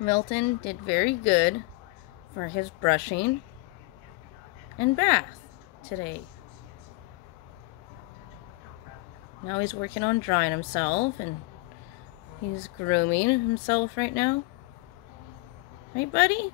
Milton did very good for his brushing and bath today. Now he's working on drying himself and he's grooming himself right now. Right, buddy?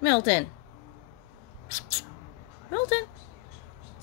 Milton. Milton.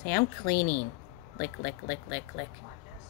Say, I'm cleaning. Lick, lick, lick, lick, lick.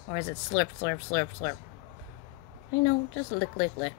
Or is it slurp, slurp, slurp, slurp? I know, just lick, lick, lick.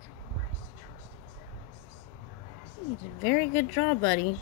You did a very good job, buddy.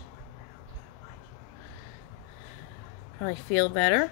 Probably feel better.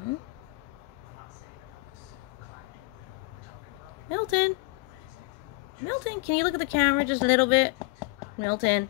Hmm? Milton. Milton, can you look at the camera just a little bit? Milton.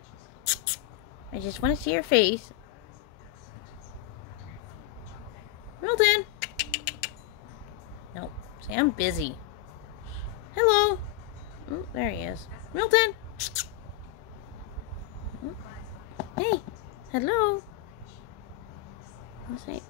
I just want to see your face. Milton. Nope. See, I'm busy. Hello. Oh, there he is. Milton. Hey. Hello.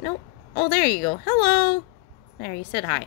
Nope. Oh, there you go. Hello. There, you said hi.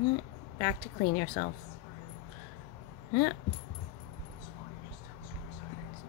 Mm, back to clean yourself. Yeah. He's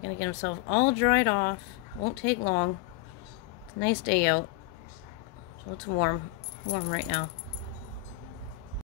gonna get himself all dried off. Won't take long. It's a nice day out. So it's warm. Warm right now.